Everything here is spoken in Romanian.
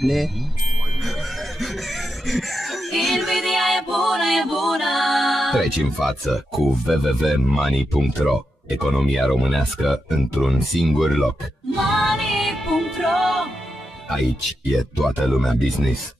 Ne. E bună, e bună. Treci în față cu www.money.ro Economia românească într-un singur loc. Money.ro Aici e toată lumea business.